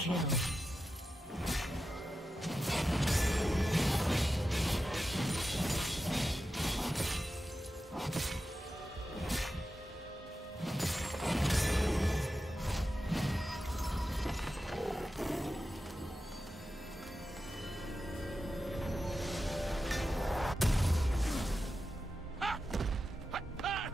kill.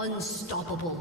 Unstoppable.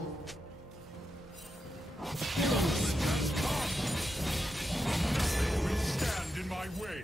stand in my way.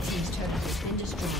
Red Team's turret has been destroyed.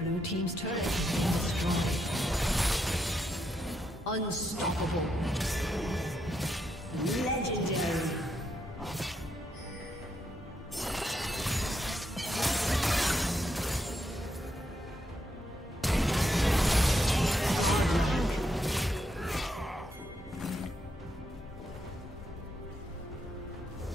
Blue Team's turret has been destroyed. Unstoppable. Legendary.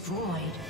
Destroyed.